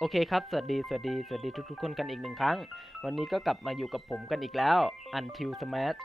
โอเคครับ สวัสดี สวัสดี สวัสดีทุกๆคนกันอีกหนึ่งครั้ง วันนี้ก็กลับมาอยู่กับผมกันอีกแล้ว Until Smash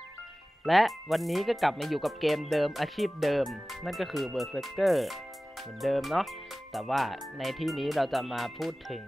และวันนี้ก็กลับมาอยู่กับเกมเดิมอาชีพเดิม นั่นก็คือ Berserker เหมือนเดิมเนาะ แต่ว่าในที่นี้เราจะมาพูดถึง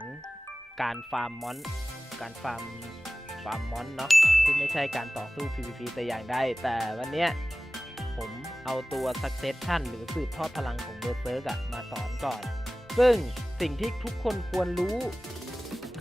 การฟาร์มมอน การฟาร์ม ฟาร์มมอนเนาะ ที่ไม่ใช่การต่อสู้ PVP แต่อย่างใด แต่วันเนี้ยผมเอาตัว Succession หรือสืบทอดพลังของ Berserk อะมาสอนก่อน ซึ่งสิ่งที่ทุกคนควรรู้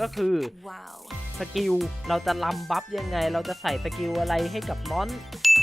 ก็คือ Wow. สกิลเราจะลำบัฟยังไง เราจะใส่สกิลอะไรให้กับมอน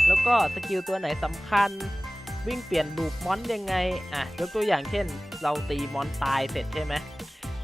แล้วก็สกิลตัวไหนสำคัญ วิ่งเปลี่ยนลูปมอนยังไง อะยกตัวอย่างเช่น เราตีมอนตายเสร็จใช่ไหม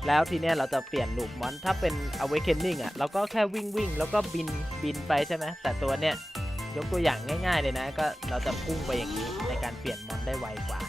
แล้วทีเนี้ยเราจะเปลี่ยนลูปมอนถ้าเป็น awakening อะเราก็แค่วิ่งวิ่งแล้วก็บินบินไปใช่ไหมแต่ตัวเนี้ยยกตัวอย่างง่ายๆเลยนะก็เราจะพุ่งไปอย่างนี้ในการเปลี่ยนมอนได้ไวกว่า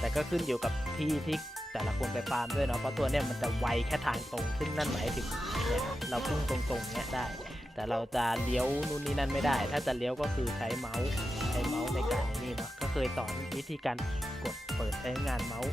แต่ก็ขึ้นอยู่กับที่ที่ แต่ละคนไปฟาร์มด้วยเนาะเพราะตัวเนี้ยมันจะไวแค่ทางตรง ซึ่งนั่นหมายถึงเนี่ยเราพุ่งตรงๆเนี้ยได้ แต่เราจะเลี้ยวนู่นนี่นั่นไม่ได้ ถ้าจะเลี้ยวก็คือใช้เมาส์ใช้เมาส์ในการนี่เนาะก็เคยสอนวิธีการกดเปิดใช้งานเมาส์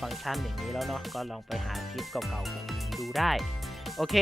ฟังก์ชันอย่างนี้แล้วเนาะก็ลองไปหาคลิปเก่าๆของดูได้ โอเค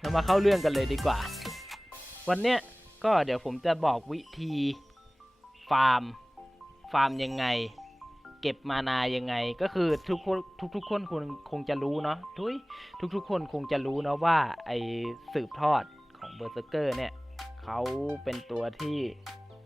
เรามาเข้าเรื่องกันเลยดีกว่า วันเนี้ยก็เดี๋ยวผมจะบอกวิธีฟาร์มฟาร์มยังไง เก็บมานายังไง ก็คือทุกคนทุกคนคงคงจะรู้เนาะทุยทุกๆคนคงจะรู้เนาะว่าไอสืบทอดของเบอร์เซอร์เกอร์เนี่ยเขาเป็นตัวที่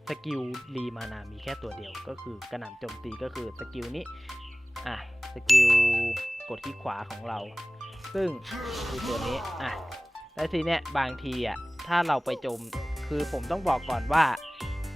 สกิลรีมานามีแค่ตัวเดียวก็คือกระหน่ำโจมตีก็คือสกิลนี้อะสกิลกดที่ขวาของเรา ซึ่งคือตัวนี้อะแล้วทีเนี้ยบางทีอะถ้าเราไปจมคือผมต้องบอกก่อนว่า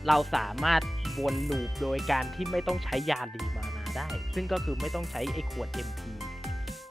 เราสามารถ วนลูปโดยการที่ไม่ต้องใช้ยารีมานาได้ ซึ่งก็คือไม่ต้องใช้ไอ้ขวด MP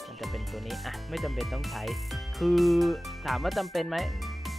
มันจะเป็นตัวนี้อะไม่จำเป็นต้องใช้ คือถามว่าจำเป็นไหม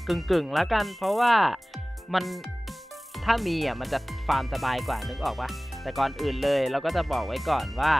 กึ่งกึ่งๆแล้วกัน เพราะว่ามันถ้ามีอะมันจะฟาร์มสบายกว่านึกออกปะแต่ก่อนอื่นเลยเราก็จะบอกไว้ก่อนว่า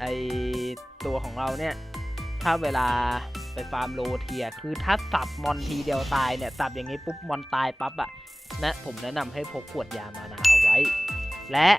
ไอตัวของเราเนี่ยถ้าเวลาไปฟาร์มโลเทีย คือถ้าสับมอนทีเดียวตายเนี่ยสับอย่างนี้ปุ๊บมอนตายปั๊บอะ นะผมแนะนำให้พกขวดยามานาเอาไว้ และ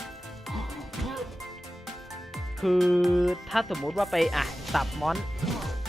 คือถ้าสมมุติว่าไปอะสับมอน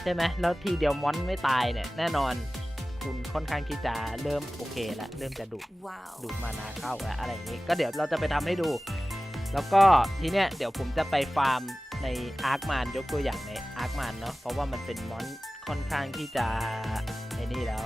ใช่ไหมแล้วทีเดียวมอนไม่ตายเนี่ยแน่นอนคุณค่อนข้างที่จะเริ่มโอเคแล้วเริ่มจะดุ Wow. ดูดมานาเข้าแล้วอะไรอย่างนี้ ก็เดี๋ยวเราจะไปทำให้ดู แล้วก็ทีเนี้ยเดี๋ยวผมจะไปฟาร์มในอาร์คมานยกตัวอย่างในอาร์คมานเนาะเพราะว่ามันเป็นมอนค่อนข้างที่จะไอ้นี่แล้ว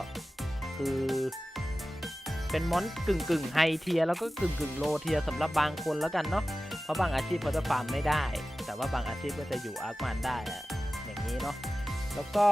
คือ เป็นมอนกึ่งกึ่งไฮเทียแล้วก็กึ่งกึ่งโลเทียสำหรับบางคนแล้วกันเนาะเพราะบางอาชีพเขาจะฟาร์มไม่ได้ แต่ว่าบางอาชีพก็จะอยู่อาร์คมานได้อะอย่างนี้เนาะแล้วก็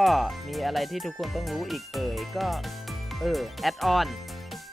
มีอะไรที่ทุกคนต้องรู้อีกเอ่ยก็เออแอดออน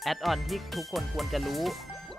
แอดออนที่ทุกคนควรจะรู้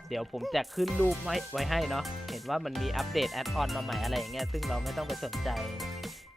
เดี๋ยวผมจะขึ้นรูปไว้ไว้ให้เนาะเห็นว่ามันมีอัปเดตแอดออนมาใหม่อะไรอย่างเงี้ยซึ่งเราไม่ต้องไปสนใจ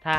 ถ้า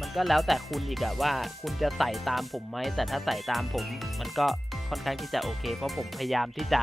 มันก็แล้วแต่คุณอีกอะว่า คุณจะใส่ตามผมไหมแต่ถ้าใส่ตามผม มันก็ ค่อนข้างที่จะโอเค เพราะผมพยายามที่จะ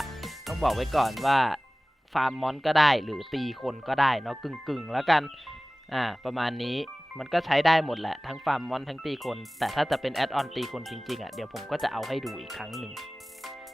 ต้องบอกไว้ก่อนว่าฟาร์มมอนก็ได้หรือตีคนก็ได้เนาะกึ่งกึ่งๆแล้วกันอ่าประมาณนี้มันก็ใช้ได้หมดแหละทั้งฟาร์มมอนทั้งตีคน แต่ถ้าจะเป็นแอดออนตีคนจริงๆอะ่ะเดี๋ยวผมก็จะเอาให้ดูอีกครั้งหนึ่ง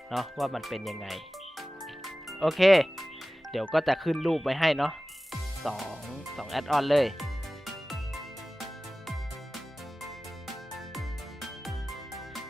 เนาะว่ามันเป็นยังไง โอเค เดี๋ยวก็จะขึ้นรูปไว้ให้เนาะสองสองแอดออนเลย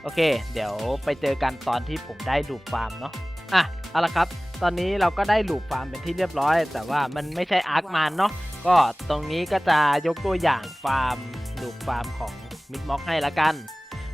โอเค เดี๋ยวไปเจอกันตอนที่ผมได้ลูปฟาร์มเนาะอะเอาละครับ ตอนนี้เราก็ได้ลูปฟาร์มเป็นที่เรียบร้อย แต่ว่ามันไม่ใช่อาร์คมานเนาะก็ตรงนี้ก็จะยกตัวอย่างฟาร์มลูปฟาร์มของมิดม็อกให้ละกัน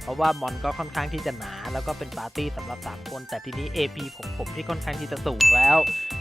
เพราะว่ามอนก็ค่อนข้างที่จะหนา แล้วก็เป็นปาร์ตี้สำหรับ 3 คน แต่ทีนี้ AP ของผมที่ค่อนข้างที่จะสูงแล้ว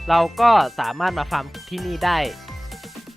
เราก็สามารถมาฟาร์มที่นี่ได้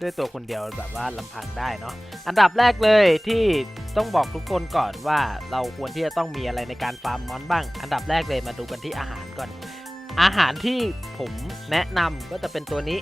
ด้วยตัวคนเดียวแบบว่าลำพังได้เนาะอันดับแรกเลยที่ต้องบอกทุกคนก่อนว่าเราควรที่จะต้องมีอะไรในการฟาร์มมอนบ้าง อันดับแรกเลยมาดูกันที่อาหารก่อน อาหารที่ผมแนะนำก็จะเป็นตัวนี้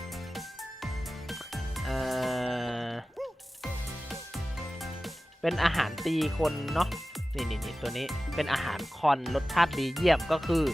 เออเป็นอาหารตีคนเนาะนี่นี่นี่ตัวนี้เป็นอาหารคอนรสชาติดีเยี่ยมก็คือ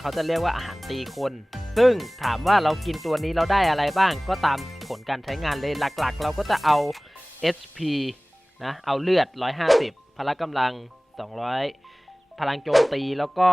เขาจะเรียกว่าอาหารตีคน ซึ่งถามว่าเรากินตัวนี้เราได้อะไรบ้าง ก็ตามผลการใช้งานเลยหลักๆ เราก็จะเอา HP นะ เอาเลือด 150 พละกำลัง 200 พลังโจมตีแล้วก็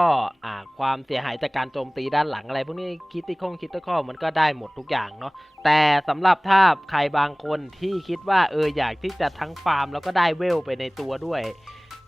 ความเสียหายจากการโจมตีด้านหลังอะไร พวกนี้คิดติคงคิดตะข้อมันก็ได้หมดทุกอย่างเนาะแต่สำหรับถ้าใครบางคนที่คิดว่าเอออยากที่จะทั้งฟาร์ม แล้วก็ได้เวลไปในตัวด้วย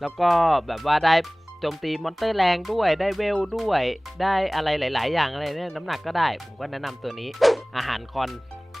แล้วก็แบบว่าได้ โจมตีมอนเตอร์แรงด้วยได้เวลด้วย ได้อะไรหลาย ๆ อย่างอะไรเนี่ยน้ำหนักก็ได้ ผมก็แนะนำตัวนี้อาหารคอน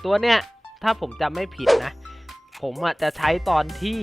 ตัวเนี้ยถ้าผมจำไม่ผิดนะ ผมอะจะใช้ตอนที่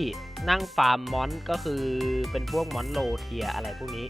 นั่งฟาร์มมอนก็คือเป็นพวกมอนโลเทียอะไรพวกนี้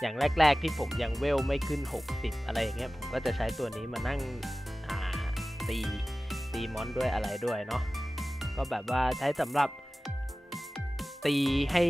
อย่างแรก ๆ ที่ผมยังเวลไม่ขึ้น 60 อะไรอย่างเงี้ยผมก็จะใช้ตัวนี้มานั่งตีตีมอนด้วยอะไรด้วยเนาะก็แบบว่าใช้สำหรับ ตีให้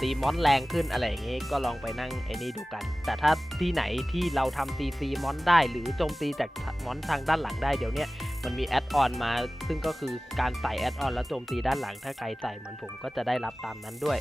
ตีมอนแรงขึ้นอะไรอย่างงี้ก็ลองไปนั่งไอ้นี่ดูกัน แต่ถ้าที่ไหนที่เราทำตีซีมอนได้ หรือโจมตีจากมอนทางด้านหลังได้เดี๋ยวนี้มันมีแอดออนมา ซึ่งก็คือการใส่แอดออนแล้วโจมตีด้านหลัง ถ้าใครใส่เหมือนผมก็จะได้รับตามนั้นด้วย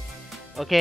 โอเค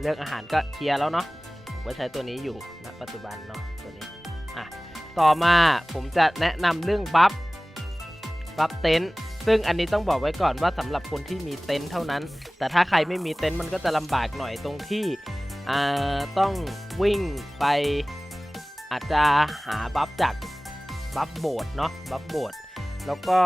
เรื่องอาหารก็เคลียร์แล้วเนาะผมก็ใช้ตัวนี้อยู่ณปัจจุบันเนาะตัวนี้อะต่อมาผมจะแนะนำเรื่องบัฟบัฟเต็นท์ ซึ่งอันนี้ต้องบอกไว้ก่อนว่าสำหรับคนที่มีเต็นท์เท่านั้น แต่ถ้าใครไม่มีเต็นท์มันก็จะลำบากหน่อยตรงที่ต้องวิ่งไปอาจจะหาบัฟจากบัฟโบดเนาะบัฟโบดแล้วก็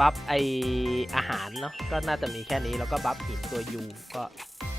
บัฟไออาหารเนาะก็น่าจะมีแค่นี้แล้วก็บัฟหินตัวยูก็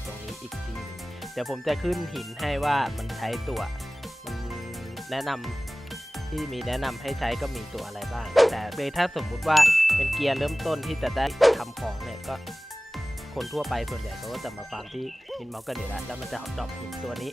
ตรงนี้อีกทีหนึงเดี๋ยวผมจะขึ้นหินให้ว่ามันใช้ตัวมันแนะนำ ที่มีแนะนำให้ใช้ก็มีตัวอะไรบ้าง แต่ถ้าสมมุติว่าเป็นเกียร์เริ่มต้นที่จะได้ทำของเนี่ยก็คนทั่วไปส่วนใหญ่เขาก็จะมาฟาร์มที่หินมาส์กันอยู่แล้วแล้วมันจะดรอปหินตัวนี้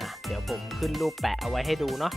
อะเดี๋ยวผมขึ้นรูปแปะเอาไว้ให้ดูเนาะ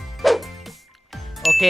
โอเค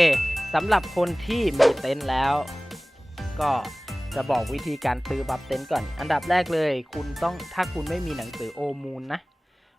สำหรับคนที่มีเต็นท์แล้ว ก็จะบอกวิธีการซื้อบัฟเต็นท์ก่อน อันดับแรกเลย คุณต้องถ้าคุณไม่มีหนังสือโอมูลนะ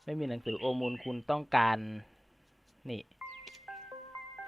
ไม่มีหนังสือโอมูลคุณต้องการนี่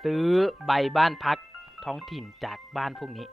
ซื้อใบบ้านพักท้องถิ่นจากบ้านพวกนี้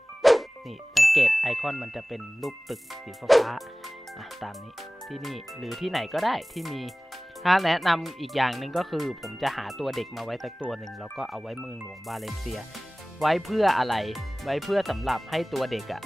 นี่สังเกตไอคอนมันจะเป็นรูปตึกสีฟ้าอะตามนี้ที่นี่หรือที่ไหนก็ได้ที่มี ถ้าแนะนำอีกอย่างหนึ่งก็คือ ผมจะหาตัวเด็กมาไว้สักตัวหนึ่งแล้วก็เอาไว้เมืองหลวงบาเลนเซีย ไว้เพื่ออะไร ไว้เพื่อสำหรับให้ตัวเด็กอะ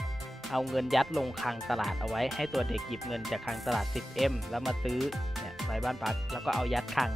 เอาเงินยัดลงคลังตลาดเอาไว้ ให้ตัวเด็กหยิบเงินจากคลังตลาด 10M แล้วมาซื้อเนี่ยใบบ้านพักแล้วก็เอายัดคลัง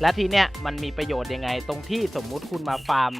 และทีเนี้ยมันมีประโยชน์ยังไง ตรงที่สมมุติคุณมาฟาร์ม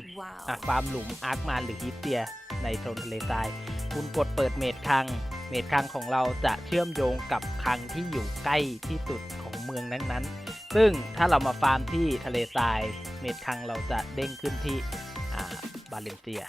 อะฟาร์มหลุมอาร์คมานหรือฮิตเตีย ในโซนทะเลทราย คุณกดเปิดเมดคลัง เมดคลังของเราจะเชื่อมโยงกับคลังที่อยู่ใกล้ที่สุดของเมืองนั้นๆ ซึ่งถ้าเรามาฟาร์มที่ทะเลทราย เมดคลังเราจะเด้งขึ้นที่อ่าบาเลนเซีย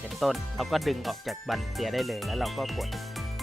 เป็นต้น เราก็ดึงออกจากบาเลนเซียได้เลย แล้วเราก็กด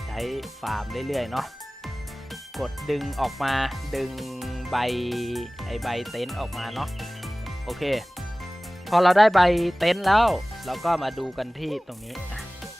ใช้ฟาร์มเรื่อยๆเนาะ กดดึงออกมาดึงใบไอใบเต็นท์ออกมาเนาะโอเค พอเราได้ใบเต็นท์แล้ว เราก็มาดูกันที่ตรงนี้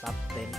บัฟเต็นท์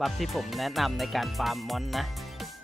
บัฟที่ผมแนะนำในการฟาร์มมอนนะ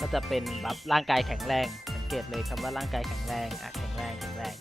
ก็จะเป็นบัฟร่างกายแข็งแรง สังเกตเลยคำว่าร่างกายแข็งแรงอะแข็งแรงแข็งแรง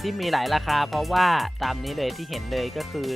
ที่มีหลายราคา เพราะว่าตามนี้เลยที่เห็นเลยก็คือ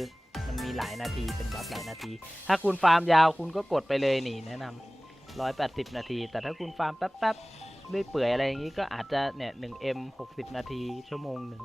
มันมีหลายนาทีเป็นบัฟหลายนาที ถ้าคุณฟาร์มยาวคุณก็กดไปเลยนี่แนะนำ 180 นาที แต่ถ้าคุณฟาร์มแป๊บๆเรื่อยเปื่อยอะไรอย่างนี้ก็อาจจะเนี่ย 1M 60 นาที ชั่วโมงหนึ่ง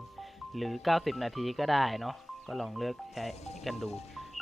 หรือ 90 นาทีก็ได้เนาะก็ลองเลือกใช้กันดู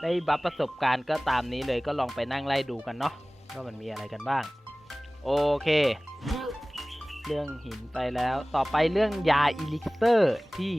ได้บัฟประสบการณ์ก็ตามนี้เลยก็ลองไปนั่งไล่ดูกันเนาะว่ามันมีอะไรกันบ้าง โอเค เรื่องหินไปแล้ว ต่อไปเรื่องยาอีลิกเตอร์ที่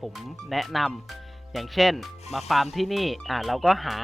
ผมแนะนำอย่างเช่นมาฟาร์มที่นี่อะเราก็หา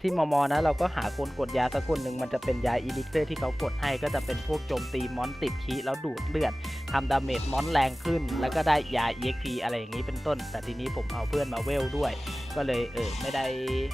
ที่มอมอนะเราก็หาคนกดยาสักคนหนึ่งมันจะเป็นยาอีลิกเตอร์ที่เขากดให้ก็จะเป็นพวกโจมตีมอนติดคีแล้วดูดเลือดทำดาเมจมอนแรงขึ้น แล้วก็ได้ยา EXP อะไรอย่างนี้เป็นต้น แต่ทีนี้ผมเอาเพื่อนมาเวลด้วย ก็เลยเออไม่ได้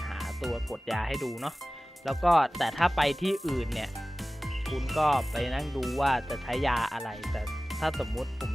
หาตัวกดยาให้ดูเนาะแล้วก็แต่ถ้าไปที่อื่นเนี่ย คุณก็ไปนั่งดูว่าจะใช้ยาอะไร แต่ถ้าสมมุติผม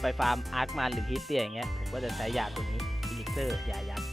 ไปฟาร์มอาร์คมันหรือฮิตเตียอย่างเงี้ยผมก็จะใช้ยาตัวนี้อิลิกเซอร์ยายักษ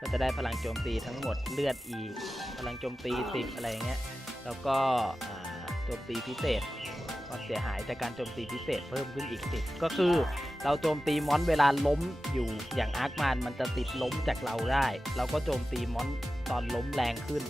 ก็จะได้พลังโจมตีทั้งหมดเลือดอีก พลังโจมตี 10 อะไรเงี้ย แล้วก็โจมตีพิเศษความเสียหายจากการโจมตีพิเศษเพิ่มขึ้นอีกสิก็คือเราโจมตีมอนเวลาล้มอยู่อย่างอาร์คมานมันจะติดล้มจากเราได้ เราก็โจมตีมอนตอนล้มแรงขึ้น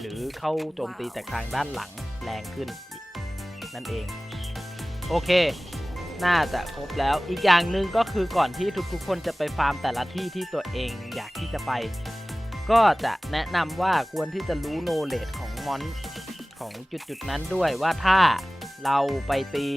หรือเข้าโจมตีจากทางด้านหลังแรงขึ้นนั่นเอง โอเค น่าจะครบแล้ว อีกอย่างหนึ่งก็คือก่อนที่ทุกๆ คนจะไปฟาร์มแต่ละที่ที่ตัวเองอยากที่จะไป ก็จะแนะนำว่าควรที่จะรู้โนเลดของมอนของจุดๆนั้นด้วยว่าถ้าเราไปตี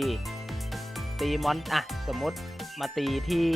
ตีมอนอะสมมติมาตีที่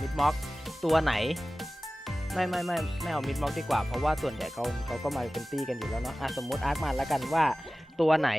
มิดม็อกตัวไหน ไม่ไม่ไม่ไม่เอามิดม็อกดีกว่า เพราะว่าส่วนใหญ่เขาเขาก็มาเป็นตีกันอยู่แล้วเนาะอะสมมติอาร์คมาแล้วกันว่าตัวไหน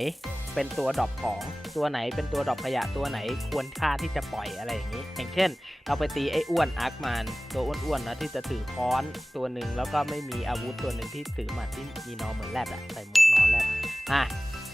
เป็นตัวดรอปของตัวไหนเป็นตัวดรอปขยะตัวไหนควรค่าที่จะปล่อยอะไรอย่างนี้ อย่างเช่น เราไปตีไอ้อ้วนอาร์คมานตัวอ้วนๆนะที่จะถือค้อนตัวหนึ่งแล้วก็ไม่มีอาวุธตัวหนึ่งที่ถือหมัดที่มีนอเหมือนแรดอะใส่หมวกนอแรดอะ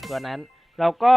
ตัวนั้นเราก็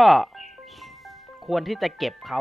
ควรที่จะเก็บเขา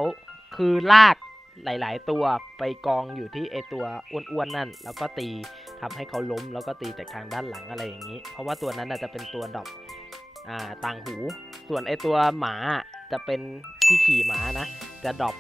คือลากหลาย ๆ ตัวไปกองอยู่ที่ไอตัวอ้วนๆนั่น แล้วก็ตีทำให้เขาล้มแล้วก็ตีจากทางด้านหลังอะไรอย่างนี้ เพราะว่าตัวนั้นน่ะจะเป็นตัวดรอป อ่าต่างหู ส่วนไอตัวหมาจะเป็นที่ขี่หมานะจะดรอป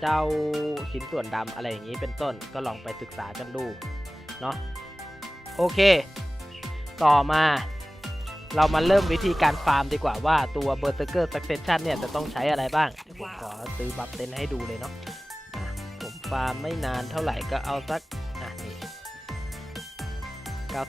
เจ้าชิ้นส่วนดำอะไรอย่างนี้เป็นต้นก็ลองไปศึกษากันดูเนาะโอเค ต่อมาเรามาเริ่มวิธีการฟาร์มดีกว่าว่าตัว b e r s e r k e r Succession เนี่ยจะต้องใช้อะไรบ้างเดี๋ยวผมขอซื้อบัฟเต็นท์ให้ดูเลยเนาะอะผมฟาร์มไม่นานเท่าไหร่ก็เอาสักอะนี่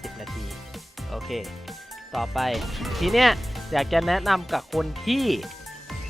90 นาที โอเค ต่อไป ทีเนี้ยอยากจะแนะนำกับคนที่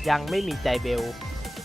ยังไม่มีใจเบล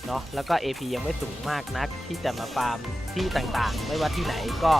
เนาะแล้วก็ AP ยังไม่สูงมากนัก ที่จะมาฟาร์มที่ต่างๆ ไม่ว่าที่ไหนก็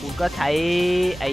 คุณก็ใช้ไอ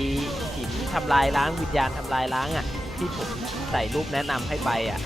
หินทำลายล้างวิญญาณทำลายล้างอะ่ะที่ผมใส่รูปแนะนำให้ไปอะ่ะ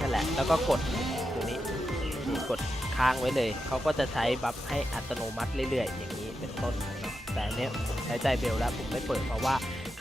นั่นแหละแล้วก็กดตัวนี้นี่กดค้างไว้เลย เขาก็จะใช้บัฟให้อัตโนมัติเรื่อยๆ อย่างนี้เป็นต้นแต่เนี้ยผมใช้ใจเบลแล้วผมไม่เปิดเพราะว่า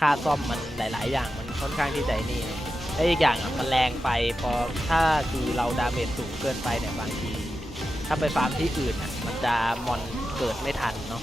ค่าซ่อมมันหลาย ๆ อย่างมันค่อนข้างที่ใจนี่และอีกอย่างอะมันแรงไปพอถ้าคือเราดาเมจสูงเกินไปเนี่ยบางที ถ้าไปฟาร์มที่อื่นอะมันจะมอนเกิดไม่ทันเนาะ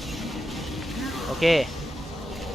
โอเค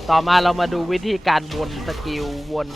ต่อมาเรามาดูวิธีการวนสกิลวน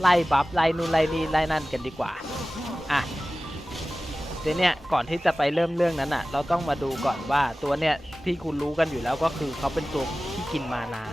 ไล่บัฟไล่นู่นไล่นี่ไล่นั่นกันดีกว่าอะเดี๋ยวนี้ก่อนที่จะไปเริ่มเรื่องนั้นอะ เราต้องมาดูก่อนว่าตัวเนี้ยที่คุณรู้กันอยู่แล้วก็คือเขาเป็นตัวที่กินมานา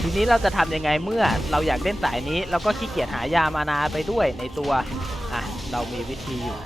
ทีนี้เราจะทำยังไงเมื่อเราอยากเล่นสายนี้เราก็ขี้เกียจหายามานาไปด้วยในตัวอะเรามีวิธีอยู่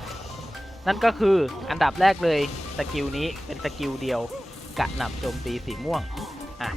นั่นก็คืออันดับแรกเลยสกิลนี้เป็นสกิลเดียวกระหน่ำโจมตีสีม่วงอะ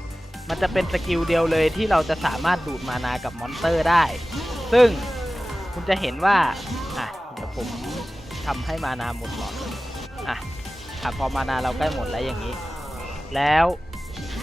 มันจะเป็นสกิลเดียวเลยที่เราจะสามารถดูดมานากับมอนเตอร์ได้ ซึ่งคุณจะเห็นว่าอะเดี๋ยวผมทำให้มานาหมดหลอดอะอะพอมานาเราใกล้หมดแล้วอย่างนี้ แล้ว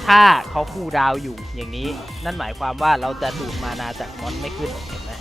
ถ้าเขาคูลดาวอยู่อย่างนี้ นั่นหมายความว่าเราจะดูดมานาจากมอนไม่ขึ้นเห็นไหม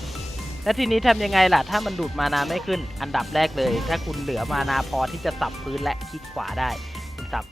แล้วทีนี้ทำยังไงล่ะ ถ้ามันดูดมานาไม่ขึ้น อันดับแรกเลย ถ้าคุณเหลือมานาพอที่จะสับพื้นและคลิกขวาได้ คุณสับ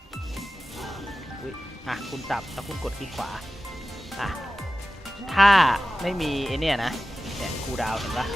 อุ๊ยอะคุณสับแล้วคุณกดคลิกขวาอะถ้าไม่มีไอเนี่ยนะเนี่ยคูลดาวเห็นปะ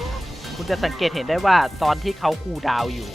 คุณจะสังเกตเห็นได้ว่าตอนที่เขาคูลดาวอยู่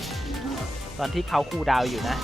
ตอนที่เขาคูลดาวอยู่นะ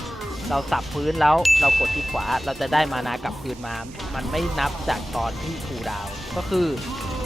เราสับพื้นแล้วเรากดที่ขวาเราจะได้มานากลับคืนมา มันไม่นับจากตอนที่คูดาวก็คือ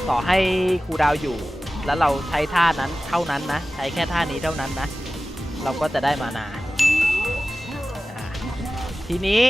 ต่อให้คูดาวอยู่ แล้วเราใช้ท่านั้นเท่านั้นนะ ใช้แค่ท่านี้เท่านั้นนะ เราก็จะได้มานา ทีนี้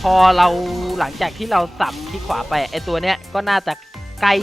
พอเราหลังจากที่เราสับที่ขวาไปไอตัวเนี้ยก็น่าจะใกล้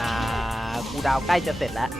อ่าคูดาวใกล้จะเสร็จแล้ว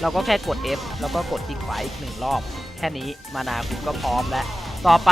เราก็แค่กด F แล้วก็กดที่ขวาอีกหนึ่งรอบ แค่นี้มานาคุณก็พร้อมแล้ว ต่อไป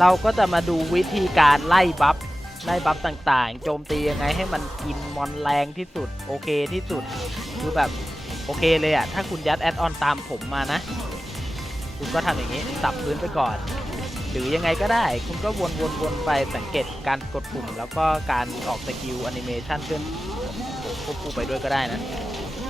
เราก็จะมาดูวิธีการไล่บัฟไล่บัฟต่างๆ โจมตียังไงให้มันกินมอนแรงที่สุด โอเคที่สุด คือแบบโอเคเลยอะถ้าคุณยัดแอดออนตามผมมานะ คุณก็ทำอย่างนี้สับพื้นไปก่อน หรือยังไงก็ได้ คุณก็วนๆๆไปสังเกตการกดปุ่ม แล้วก็การออกสกิลแอนิเมชันขึ้นควบคู่ไปด้วยก็ได้นะ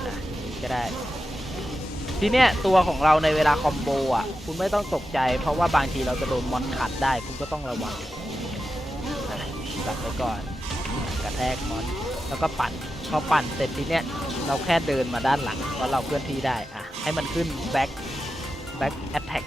อะก็ได้ ทีเนี้ยตัวของเราในเวลาคอมโบอะ คุณไม่ต้องตกใจ เพราะว่าบางทีเราจะโดนมอนขัดได้ คุณก็ต้องระวังจับไปก่อน กระแทกมอน แล้วก็ปั่นพอปั่นเสร็จทีเนี้ยเราแค่เดินมาด้านหลังเพราะเราเคลื่อนที่ได้อะให้มันขึ้น back back attack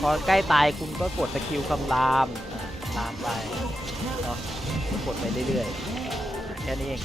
พอใกล้ตายคุณก็กดสกิลคำรามอะตามไปเนาะกดไปเรื่อยๆแค่นี้เอง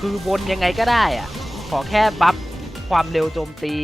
คือวนยังไงก็ได้อะ ขอแค่บัฟ ความเร็วโจมตี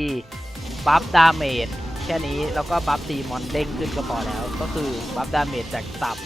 บัฟดาเมจแค่นี้แล้วก็บัฟตีมอนเด้งขึ้นก็พอแล้ว ก็คือบัฟดาเมจจากสับ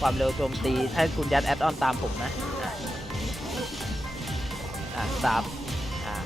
ความเร็วโจมตี ถ้าคุณยัดแอดออนตามผมนะอะซับอะ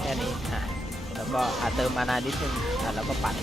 แค่นี้อะแล้วก็อาเติมมานานิดนึงอะแล้วก็ปั่น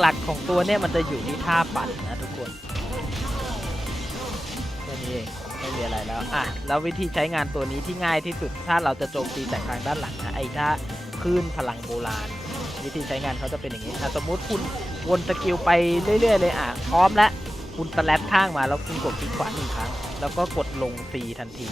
หลักๆของตัวเนี่ยมันจะอยู่ที่ท่าปั่นนะทุกคน อะไรแล้วอะแล้ววิธีใช้งานตัวนี้ที่ง่ายที่สุด ถ้าเราจะโจมตีจากทางด้านหลังนะไอ้ท่าคลื่นพลังโบราณ วิธีใช้งานเขาจะเป็นอย่างนี้อะสมมติคุณวนสกิลไปเรื่อยๆเลยอะพร้อมแล้วคุณสแลปข้างมาแล้วคุณกดคลิกขวาหนึ่งครั้ง แล้วก็กดลงฟรีทันที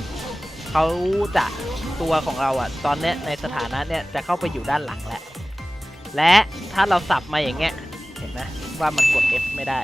เขาจะตัวของเราอะ ตอนเนี้ยในสถานะเนี้ยจะเข้าไปอยู่ด้านหลังแล้วและถ้าเราสับมาอย่างเงี้ยเห็นไหมว่ามันกด F ไม่ได้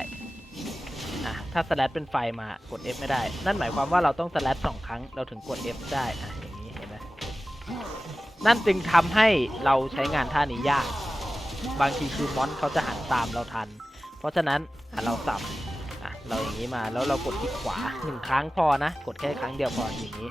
อะถ้าสแลชเป็นไฟมากด F ไม่ได้ นั่นหมายความว่าเราต้องสแลชสองครั้งเราถึงกด F ได้อะอย่างนี้เห็นไหมนั่นจึงทำให้เราใช้งานท่านี้ยาก บางทีคือมอนเขาจะหันตามเราทัน เพราะฉะนั้นอ่เราสับอะเราอย่างนี้มาแล้วเรากดคลิกขวาหนึ่งครั้งพอนะ กดแค่ครั้งเดียวพออย่างนี้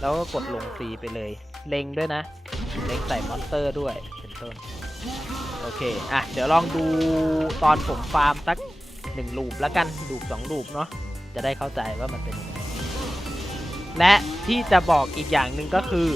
แล้วก็กดลงฟรีไปเลย เล็งด้วยนะ เล็งใส่มอนสเตอร์ด้วยเป็นต้นโอเค อะ เดี๋ยวลองดูตอนผมฟาร์มสัก หนึ่งลูปแล้วกันลูปสองลูปเนาะจะได้เข้าใจว่ามันเป็นยังไงและที่จะบอกอีกอย่างหนึ่งก็คือ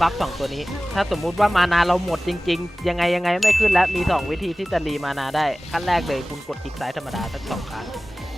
บัฟสองตัวนี้ ถ้าสมมุติว่ามานาเราหมดจริง ๆ ยังไงยังไงไม่ขึ้นแล้วมี 2 วิธีที่จะรีมานาได้ ขั้นแรกเลยคุณกดคลิกซ้ายธรรมดาสักสองครั้ง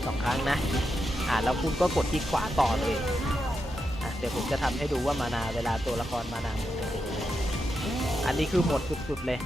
สองครั้งนะอ่าแล้วคุณก็กดคลิกขวาต่อเลยอะเดี๋ยวผมจะทำให้ดูว่ามานาเวลาตัวละครมานาหมดเป็นยังไงอันนี้คือหมดสุดๆเลย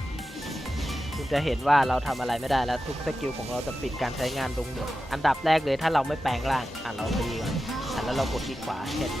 คุณจะเห็นว่าเราทำอะไรไม่ได้แล้วทุกสกิลของเราจะปิดการใช้งานลงหมดอันดับแรกเลยถ้าเราไม่แปลงร่างอะเราตีก่อนอะแล้วเรากดคลิกขวาแค่น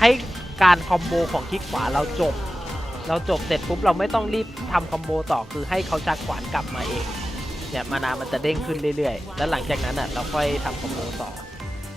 ให้การคอมโบของคลิกขวาเราจบ เราจบเสร็จปุ๊บเราไม่ต้องรีบทำคอมโบต่อคือให้เขาชักขวานกลับมาเองเนี่ยมานามันจะเด้งขึ้นเรื่อยๆ แล้วหลังจากนั้นอะเราค่อยทำคอมโบต่อ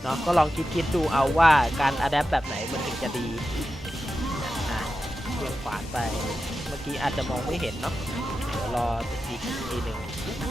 เนาะก็ลองคิดคิดๆดูเอาว่าการอัดแอปแบบไหนมันถึงจะดีอะเวียงขวานไป เมื่อกี้อาจจะมองไม่เห็นเนาะ เดี๋ยวรออีกทีหนึ่ง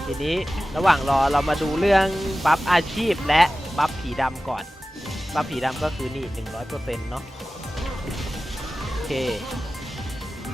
ทีนี้ระหว่างรอเรามาดูเรื่องบัฟอาชีพและบัฟผีดำก่อน บัฟผีดำก็คือนี่100%เนาะโอเค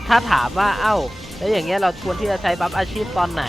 ถ้าถามว่าเอ้า แล้วอย่างเงี้ยเราควรที่จะใช้บัฟอาชีพตอนไหน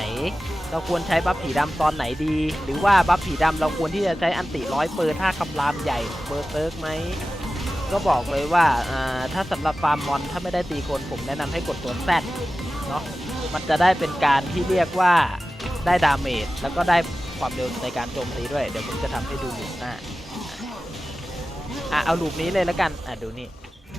เราควรใช้บัฟผีดำตอนไหนดี หรือว่าบัฟผีดำเราควรที่จะใช้อันติร้อยเปอร์ถ้าคำรามใหญ่เบอร์เซิร์กไหมก็บอกเลยว่าอ่าถ้าสำหรับฟาร์มมอนถ้าไม่ได้ตีคนผมแนะนำให้กดตัวแซดเนาะ มันจะได้เป็นการที่เรียกว่าได้ดาเมจแล้วก็ได้ความเร็วในการโจมตีด้วย เดี๋ยวผมจะทำให้ดูลูปหน้าอะเอาลูปนี้เลยแล้วกันอะดูนี่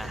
อะ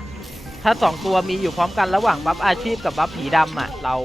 ถ้าสองตัวมีอยู่พร้อมกันระหว่างบัฟอาชีพกับบัฟผีดำอะเรา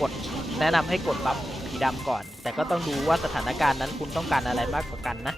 กดแนะนำให้กดบัฟผีดำก่อน แต่ก็ต้องดูว่าสถานการณ์นั้นคุณต้องการอะไรมากกว่ากันนะ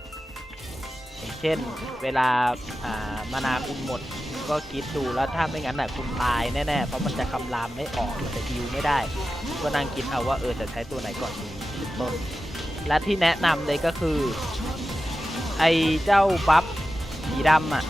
อย่างเช่น เวลาอ่ามานาคุณหมดก็คิดดูแล้วถ้าไม่งั้นน่ะคุณตายแน่ๆ เพราะมันจะคำรามไม่ออกมันจะฮิวไม่ได้ ก็นั่งคิดเอาว่าเออจะใช้ตัวไหนก่อนดีต้นและที่แนะนำเลยก็คือ ไอ้เจ้าบัฟสีดำอะ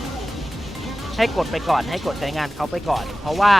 ให้กดไปก่อนให้กดใช้งานเขาไปก่อน เพราะว่า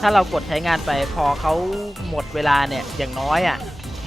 ถ้าเรากดใช้งานไปพอเขาหมดเวลาเนี่ยอย่างน้อยอะ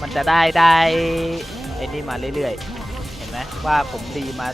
มันจะได้ได้ไอ้นี่มาเรื่อยๆ ไหมว่าผมดีมา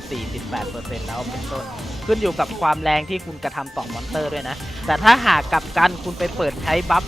48%แล้วเป็นต้น ขึ้นอยู่กับความแรงที่คุณกระทำต่อมอนเตอร์ด้วยนะ แต่ถ้าหากกลับกันคุณไปเปิดใช้บัฟ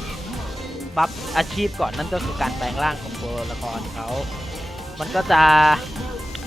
บัฟอาชีพก่อนนั่นก็คือการแปลงร่างของตัวละครเขามันก็จะ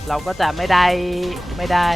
เราก็จะไม่ได้ไม่ได้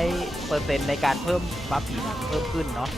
เปอร์เซ็นต์ในการเพิ่มบัฟผีเพิ่มขึ้นเนาะ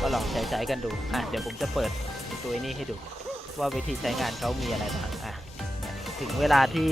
ก็ลองใช้ใช้กันดูอะเดี๋ยวผมจะเปิดตัวนี้ให้ดู ว่าวิธีใช้งานเขามีอะไรบ้างอะ ถึงเวลาที่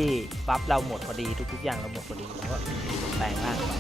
บัฟเราหมดพอดีทุกๆอย่างเราหมดพอดีเราก็แปลงร่างไป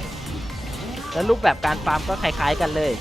แล้วรูปแบบการฟาร์มก็คล้าย ๆกันเลย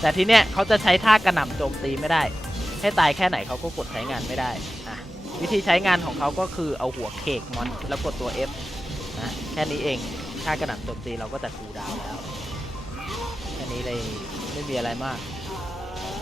แต่ทีเนี้ยเขาจะใช้ท่ากระหน่ำโจมตีไม่ได้ ให้ตายแค่ไหนเขาก็กดใช้งานไม่ได้อะวิธีใช้งานของเขาก็คือเอาหัวเคกมอนแล้วกดตัว F นะแค่นี้เองท่ากระหน่ำโจมตีเราก็จะคูดาวแล้วแค่นี้เลยไม่มีอะไรมาก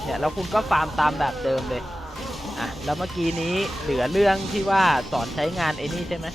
เนี่ยแล้วคุณก็ฟาร์มตามแบบเดิมเลย อะแล้วเมื่อกี้นี้เหลือเรื่องที่ว่าสอนใช้งานไอ้นี่ใช่ไหม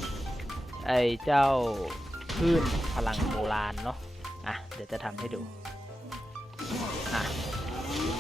ไอ้เจ้าคลื่นพลังโบราณเนาะอะเดี๋ยวจะทำให้ดูอะ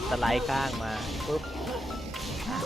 สไลด์ข้างมาปุ๊บ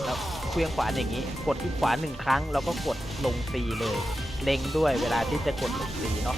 แล้วเคลื่องขวาอย่างนี้ กดที่ขวาหนึ่งครั้ง แล้วก็กดลงฟรีเลย เล็งด้วยเวลาที่จะกดลงฟรีเนาะ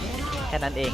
แค่นั้นเอง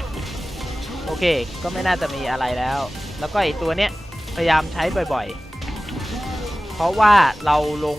โอเค ก็ไม่น่าจะมีอะไรแล้ว แล้วก็ไอตัวเนี้ยพยายามใช้บ่อยๆ ราะว่าเราลง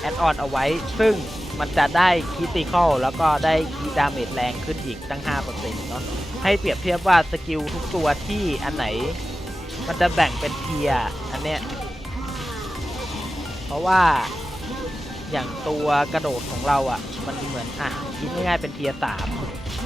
แอดออนเอาไว้ ซึ่งมันจะได้คิติคอลแล้วก็ได้คีดาเมจแรงขึ้นอีกตั้ง 5%เนาะให้เปรียบเทียบว่าสกิลทุกตัวที่อันไหน มันจะแบ่งเป็นเทียอันเนี้ย เพราะว่าอย่างตัวกระโดดของเราอะ่ะ มันเหมือนอะคิดง่ายๆเป็นเทียสาม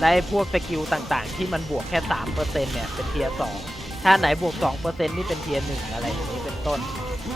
ได้พวกสกิลต่างๆ ที่มันบวกแค่3%เนี่ยเป็นเทียสองถ้าไหนบวก2%นี่เป็นเทียหนึ่งอะไรอย่างนี้เป็นต้น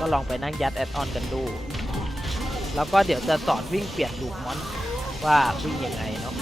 ก็ลองไปนั่งยัดแอดออนกันดู แล้วก็เดี๋ยวจะสอนวิ่งเปลี่ยนลูกมอนว่าวิ่งยังไงเนาะ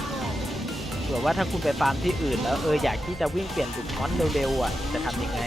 เผื่อว่าถ้าคุณไปฟาร์มที่อื่นแล้วเอออยากที่จะวิ่งเปลี่ยนลูกมอนเร็วๆอะจะทำยังไง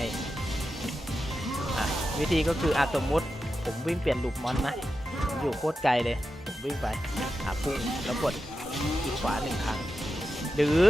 อะวิธีก็คืออะสมมุติผมวิ่งเปลี่ยนลูกมอนนะผมอยู่โคตรไกลเลยผมวิ่งไปหาพุ่งแล้วกดอีกขวาหนึ่งครั้ง หรือ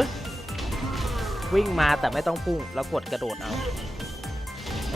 วิ่งมาแต่ไม่ต้องพุ่งแล้วกดกระโดดเอา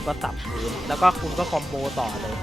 ก็สับพื้น แล้วก็คุณก็คอมโบต่อเลย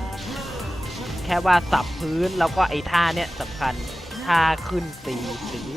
แค่ว่าสับพื้นแล้วก็ไอ้ท่าเนี่ยสำคัญท่าขึ้น C หรือ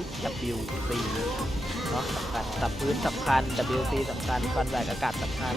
W C เนาะสำคัญสับพื้นสำคัญ W C สำคัญฟันแหวกอากาศสำคัญ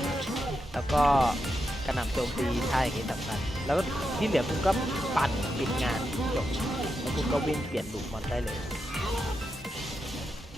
แล้วก็กระหน่ำโจมตีท่าอย่างนี้สำคัญ แล้วก็ที่เหลือคุณก็ปั่นปิดงานจบแล้วคุณก็วิ่งเปลี่ยนลูกมันได้เลย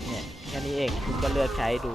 เนี่ยแค่นี้เองคุณก็เลือกใช้ดู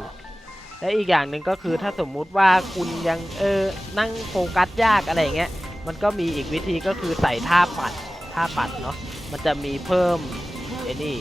และอีกอย่างหนึ่งก็คือถ้าสมมุติว่าคุณยังเออนั่งโฟกัสยากอะไรอย่างเงี้ยมันก็มีอีกวิธีก็คือใส่ท่าปัดท่าปัดเนาะมันจะมีเพิ่มไอ้นี่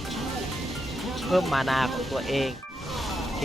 เพิ่มมานาของตัวเองโอเค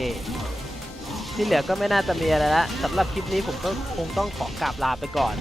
ที่เหลือก็ไม่น่าจะมีอะไรละสำหรับคลิปนี้ผมก็คงต้องขอกราบลาไปก่อน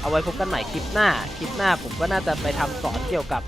เอาไว้พบกันใหม่คลิปหน้า คลิปหน้าผมก็น่าจะไปทำสอนเกี่ยวกับ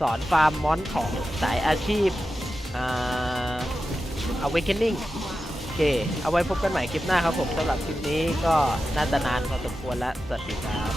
สอนฟาร์มมอนของสายอาชีพอ่า Awakening เค เอาไว้พบกันใหม่คลิปหน้าครับผมสำหรับคลิปนี้ก็น่าจะนานพอสมควรแล้วสวัสดีครับ